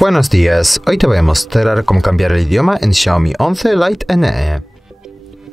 Buenos días, hoy te voy a mostrar cómo cambiar el idioma en Xiaomi 11 Lite NE.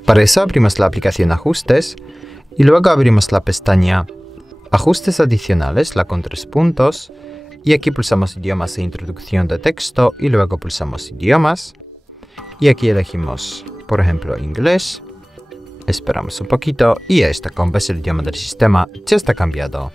Para eso abrimos la aplicación Ajustes y luego abrimos la pestaña Ajustes adicionales, la con tres puntos, y aquí pulsamos idiomas e introducción de texto y luego pulsamos idiomas y aquí elegimos, por ejemplo, inglés. Esperamos un poquito y esta como ves el idioma del sistema ya está cambiado.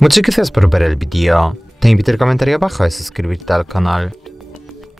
Muchas gracias por ver el vídeo. Te invito al comentario abajo y suscribirte al canal.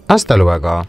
Hasta luego.